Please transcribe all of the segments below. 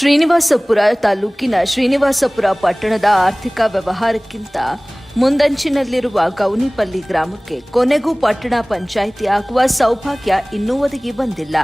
ಶ್ರೀನಿವಾಸಪುರ ತಾಲೂಕಿನ ಶ್ರೀನಿವಾಸಪುರ ಪಟ್ಟಣದ ಆರ್ಥಿಕ ವ್ಯವಹಾರಕ್ಕಿಂತ ಮುಂದಂಚಿನಲ್ಲಿರುವ ಗೌನಿಪಲ್ಲಿ ಗ್ರಾಮಕ್ಕೆ ಕೊನೆಗೂ ಪಟ್ಟಣ ಪಂಚಾಯಿತಿ ಆಗುವ ಸೌಭಾಗ್ಯ ಇನ್ನೂ ಒದಗಿ ಬಂದಿಲ್ಲ.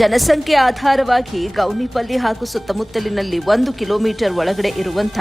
ಜನಸಂಖ್ಯೆ ಆಧಾರವಾಗಿ ಗೌನಿಪಲ್ಲಿ ಹಾಗೂ ಸುತ್ತಮುತ್ತಲಿನಲ್ಲಿ ಒಂದು ಕಿಲೋಮೀಟರ್ ಒಳಗಡೆ ಇರುವಂಥ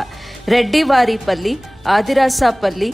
ರೆಡ್ಡಿವಾರಿಪಲ್ಲಿ, ಆದಿರಾಸಾಪಲ್ಲಿ,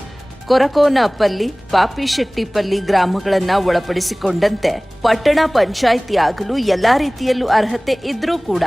ಕೊರಕೋನಪಲ್ಲಿ, ಪಾಪಿಶೆಟ್ಟಿಪಲ್ಲಿ ಗ್ರಾಮಗಳನ್ನು ಒಳಪಡಿಸಿಕೊಂಡಂತೆ ಪಟ್ಟಣ ಪಂಚಾಯಿತಿ ಆಗಲು ಎಲ್ಲ ರೀತಿಯಲ್ಲೂ ಅರ್ಹತೆ ಇದ್ರೂ ಕೂಡ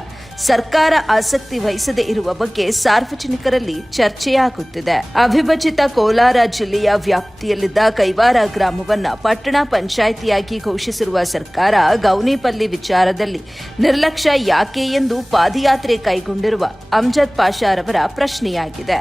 ಸರ್ಕಾರ ಆಸಕ್ತಿ ವಹಿಸದೇ ಇರುವ ಬಗ್ಗೆ ಸಾರ್ವಜನಿಕರಲ್ಲಿ ಚರ್ಚೆಯಾಗುತ್ತಿದೆ. ಅವಿಭಜಿತ ಕೋಲಾರ ಜಿಲ್ಲೆಯ ವ್ಯಾಪ್ತಿಯಲ್ಲಿದ್ದ ಕೈವಾರ ಗ್ರಾಮವನ್ನ ಪಟ್ಟಣ ಪಂಚಾಯಿತಿಯಾಗಿ ಘೋಷಿಸಿರುವ ಸರ್ಕಾರ ಗೌನಿಪಲ್ಲಿ ವಿಚಾರದಲ್ಲಿ ನಿರ್ಲಕ್ಷ್ಯ ಯಾಕೆ ಎಂದು ಪಾದಯಾತ್ರೆ ಕೈಗೊಂಡಿರುವ ಅಮ್ಜದ್ ಪಾಷಾರವರ ಪ್ರಶ್ನೆಯಾಗಿದೆ.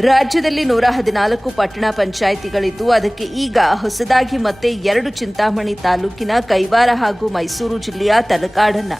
ರಾಜ್ಯದಲ್ಲಿ ನೂರ ಹದಿನಾಲ್ಕು ಪಟ್ಟಣ ಪಂಚಾಯಿತಿಗಳಿದ್ದು, ಅದಕ್ಕೆ ಈಗ ಹೊಸದಾಗಿ ಮತ್ತೆ ಎರಡು ಚಿಂತಾಮಣಿ ತಾಲೂಕಿನ ಕೈವಾರ ಹಾಗೂ ಮೈಸೂರು ಜಿಲ್ಲೆಯ ತಲಕಾಡನ್ನ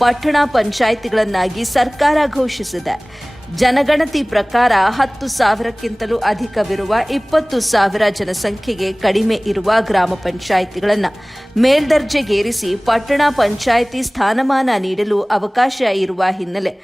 ಪಟ್ಟಣ ಪಂಚಾಯಿತಿಗಳನ್ನಾಗಿ ಸರ್ಕಾರ ಘೋಷಿಸಿದೆ. ಜನಗಣತಿ ಪ್ರಕಾರ ಹತ್ತು ಸಾವಿರಕ್ಕಿಂತಲೂ ಅಧಿಕವಿರುವ ಇಪ್ಪತ್ತು ಸಾವಿರ ಜನಸಂಖ್ಯೆಗೆ ಕಡಿಮೆ ಇರುವ ಗ್ರಾಮ ಪಂಚಾಯಿತಿಗಳನ್ನು ಮೇಲ್ದರ್ಜೆಗೇರಿಸಿ ಪಟ್ಟಣ ಪಂಚಾಯಿತಿ ಸ್ಥಾನಮಾನ ನೀಡಲು ಅವಕಾಶ ಇರುವ ಹಿನ್ನೆಲೆ.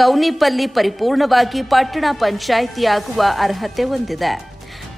ಗೌನಿಪಲ್ಲಿ ಪರಿಪೂರ್ಣವಾಗಿ ಪಟ್ಟಣ ಪಂಚಾಯಿತಿಯಾಗುವ ಅರ್ಹತೆ ಹೊಂದಿದೆ.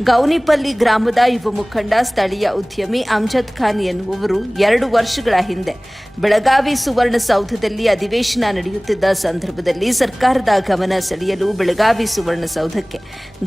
ಗೌನಿಪಲ್ಲಿ ಗ್ರಾಮದ ಯುವ ಮುಖಂಡ, ಸ್ಥಳೀಯ ಉದ್ಯಮಿ ಅಮ್ಜದ್ ಖಾನ್ ಎನ್ನುವವರು ಎರಡು ವರ್ಷಗಳ ಹಿಂದೆ ಬೆಳಗಾವಿ ಸುವರ್ಣಸೌಧದಲ್ಲಿ ಅಧಿವೇಶನ ನಡೆಯುತ್ತಿದ್ದ ಸಂದರ್ಭದಲ್ಲಿ ಸರ್ಕಾರದ ಗಮನ ಸೆಳೆಯಲು ಬೆಳಗಾವಿ ಸುವರ್ಣಸೌಧಕ್ಕೆ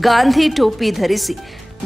ಗಾಂಧಿ ಟೋಪಿ ಧರಿಸಿ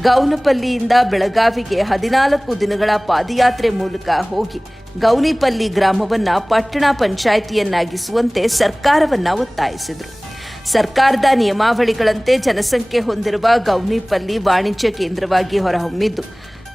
ಗೌನಪಲ್ಲಿಯಿಂದ ಬೆಳಗಾವಿಗೆ ಹದಿನಾಲ್ಕು ದಿನಗಳ ಪಾದಯಾತ್ರೆ ಮೂಲಕ ಹೋಗಿ ಗೌನಿಪಲ್ಲಿ ಗ್ರಾಮವನ್ನ ಪಟ್ಟಣ ಪಂಚಾಯಿತಿಯನ್ನಾಗಿಸುವಂತೆ ಸರ್ಕಾರವನ್ನ ಒತ್ತಾಯಿಸಿದರು. ಸರ್ಕಾರದ ನಿಯಮಾವಳಿಗಳಂತೆ ಜನಸಂಖ್ಯೆ ಹೊಂದಿರುವ ಗೌನಿಪಲ್ಲಿ ವಾಣಿಜ್ಯ ಕೇಂದ್ರವಾಗಿ ಹೊರಹೊಮ್ಮಿದ್ದು,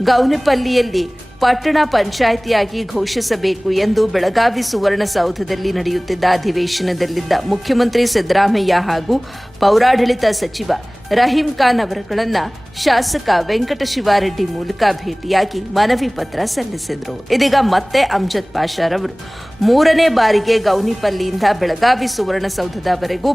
ಗೌನಿಪಲ್ಲಿಯಲ್ಲಿ ಪಟ್ಟಣ ಪಂಚಾಯಿತಿಯಾಗಿ ಘೋಷಿಸಬೇಕು ಎಂದು ಬೆಳಗಾವಿ ಸುವರ್ಣಸೌಧದಲ್ಲಿ ನಡೆಯುತ್ತಿದ್ದ ಅಧಿವೇಶನದಲ್ಲಿದ್ದ ಮುಖ್ಯಮಂತ್ರಿ ಸಿದ್ದರಾಮಯ್ಯ ಹಾಗೂ ಪೌರಾಡಳಿತ ಸಚಿವ ರಹೀಂ ಖಾನ್ ಅವರುಗಳನ್ನ ಶಾಸಕ ವೆಂಕಟ ಶಿವಾರೆಡ್ಡಿ ಮೂಲಕ ಭೇಟಿಯಾಗಿ ಮನವಿ ಪತ್ರ ಸಲ್ಲಿಸಿದರು. ಇದೀಗ ಮತ್ತೆ ಅಮ್ಜದ್ ಪಾಷಾರವರು ಮೂರನೇ ಬಾರಿಗೆ ಗೌನಿಪಲ್ಲಿಯಿಂದ ಬೆಳಗಾವಿ ಸುವರ್ಣಸೌಧದವರೆಗೂ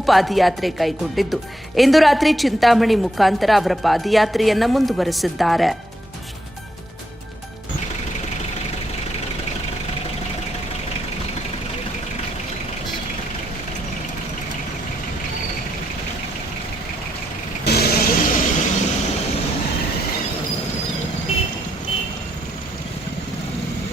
ಪಾದಯಾತ್ರೆ ಕೈಗೊಂಡಿದ್ದು. ಇಂದು ರಾತ್ರಿ ಚಿಂತಾಮಣಿ ಮುಖಾಂತರ ಅವರ ಪಾದಯಾತ್ರೆಯನ್ನು ಮುಂದುವರೆಸಿದ್ದಾರೆ.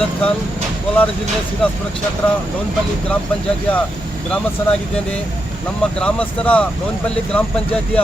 ಅಜದ್ ಖಾನ್ ಕೋಲಾರ ಜಿಲ್ಲೆ ಶ್ರೀನಿವಾಸಪುರ ಕ್ಷೇತ್ರ ಡೋನ್ಪಲ್ಲಿ ಗ್ರಾಮ ಪಂಚಾಯತಿಯ ಗ್ರಾಮಸ್ಥನಾಗಿದ್ದೇನೆ. ನಮ್ಮ ಗ್ರಾಮಸ್ಥರ ಡೋನ್ಪಲ್ಲಿ ಗ್ರಾಮ ಪಂಚಾಯತಿಯ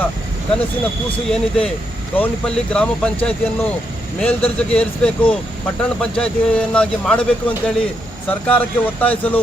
ಕನಸಿನ ಕೂಸು ಏನಿದೆ? ಗೌನಿಪಲ್ಲಿ ಗ್ರಾಮ ಪಂಚಾಯತಿಯನ್ನು ಮೇಲ್ದರ್ಜೆಗೆ ಏರಿಸಬೇಕು, ಪಟ್ಟಣ ಪಂಚಾಯತಿಯನ್ನಾಗಿ ಮಾಡಬೇಕು ಅಂತೇಳಿ ಸರ್ಕಾರಕ್ಕೆ ಒತ್ತಾಯಿಸಲು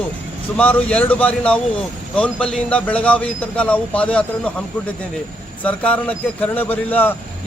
ಸುಮಾರು ಎರಡು ಬಾರಿ ನಾವು ಗೌನ್ಪಲ್ಲಿಯಿಂದ ಬೆಳಗಾವಿ ತನಕ ನಾವು ಪಾದಯಾತ್ರೆಯನ್ನು ಹಮ್ಮಿಕೊಂಡಿದ್ದೇವೆ. ಸರ್ಕಾರಕ್ಕೆ ಕರುಣೆ ಬರಿಲ್ಲ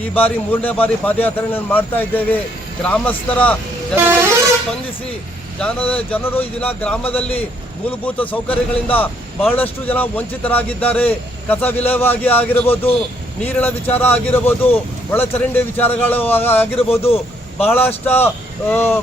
ಈ ಬಾರಿ ಮೂರನೇ ಬಾರಿ ಪಾದಯಾತ್ರೆಯನ್ನು ಮಾಡ್ತಾ ಇದ್ದೇವೆ. ಗ್ರಾಮಸ್ಥರ ಜನತೆಗೆ ಸ್ಪಂದಿಸಿ ಜನರ ಜನರು ಈ ದಿನ ಗ್ರಾಮದಲ್ಲಿ ಮೂಲಭೂತ ಸೌಕರ್ಯಗಳಿಂದ ಬಹಳಷ್ಟು ಜನ ವಂಚಿತರಾಗಿದ್ದಾರೆ. ಕಸ ವಿಲೇವಾಗಿ ಆಗಿರ್ಬೋದು, ನೀರಿನ ವಿಚಾರ ಆಗಿರ್ಬೋದು, ಒಳಚರಂಡಿ ವಿಚಾರಗಳು ಆಗಿರ್ಬೋದು, ಬಹಳಷ್ಟು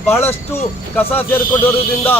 ಬಹಳಷ್ಟು ಕಸ ಸೇರಿಕೊಂಡಿರೋದ್ರಿಂದ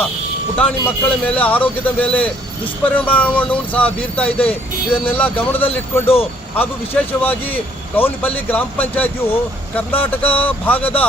ಪುಟಾಣಿ ಮಕ್ಕಳ ಮೇಲೆ, ಆರೋಗ್ಯದ ಮೇಲೆ ದುಷ್ಪರಿಣಾಮವನ್ನು ಸಹ ಬೀರ್ತಾ ಇದೆ. ಇದನ್ನೆಲ್ಲ ಗಮನದಲ್ಲಿಟ್ಕೊಂಡು ಹಾಗೂ ವಿಶೇಷವಾಗಿ ಕೌನಿಪಲ್ಲಿ ಗ್ರಾಮ ಪಂಚಾಯತಿಯು ಕರ್ನಾಟಕ ಭಾಗದ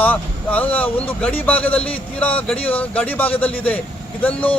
ಒಂದು ಗಡಿ ಭಾಗದಲ್ಲಿ, ತೀರಾ ಗಡಿ ಗಡಿ ಭಾಗದಲ್ಲಿದೆ. ಇದನ್ನು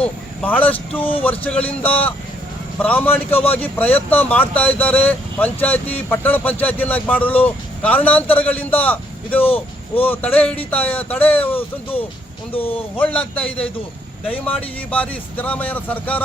ಬಹಳಷ್ಟು ವರ್ಷಗಳಿಂದ ಪ್ರಾಮಾಣಿಕವಾಗಿ ಪ್ರಯತ್ನ ಮಾಡ್ತಾ ಇದ್ದಾರೆ. ಪಂಚಾಯತಿ, ಪಟ್ಟಣ ಪಂಚಾಯತಿಯನ್ನಾಗಿ ಮಾಡಲು ಕಾರಣಾಂತರಗಳಿಂದ ಇದು ತಡೆ ಹಿಡಿತಾ, ತಡೆ, ಒಂದು ಒಂದು ಹೋಲ್ಡಾಗ್ತಾ ಇದೆ ಇದು. ದಯಮಾಡಿ ಈ ಬಾರಿ ಸಿದ್ದರಾಮಯ್ಯರ ಸರ್ಕಾರ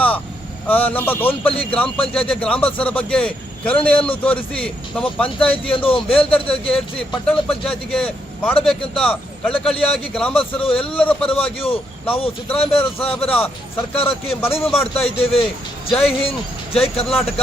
ನಮ್ಮ ಗೌನ್ಪಲ್ಲಿ ಗ್ರಾಮ ಪಂಚಾಯತಿಯ ಗ್ರಾಮಸ್ಥರ ಬಗ್ಗೆ ಕರುಣೆಯನ್ನು ತೋರಿಸಿ, ನಮ್ಮ ಪಂಚಾಯಿತಿಯನ್ನು ಮೇಲ್ದರ್ಜೆಗೆ ಏರಿಸಿ, ಪಟ್ಟಣ ಪಂಚಾಯತಿಗೆ ಮಾಡಬೇಕಂತ ಕಳಕಳಿಯಾಗಿ ಗ್ರಾಮಸ್ಥರು ಎಲ್ಲರ ಪರವಾಗಿಯೂ ನಾವು ಸಿದ್ದರಾಮಯ್ಯ ಸಾಹೇಬರ ಸರ್ಕಾರಕ್ಕೆ ಮನವಿ ಮಾಡ್ತಾ ಇದ್ದೇವೆ. ಜೈ ಹಿಂದ್, ಜೈ ಕರ್ನಾಟಕ.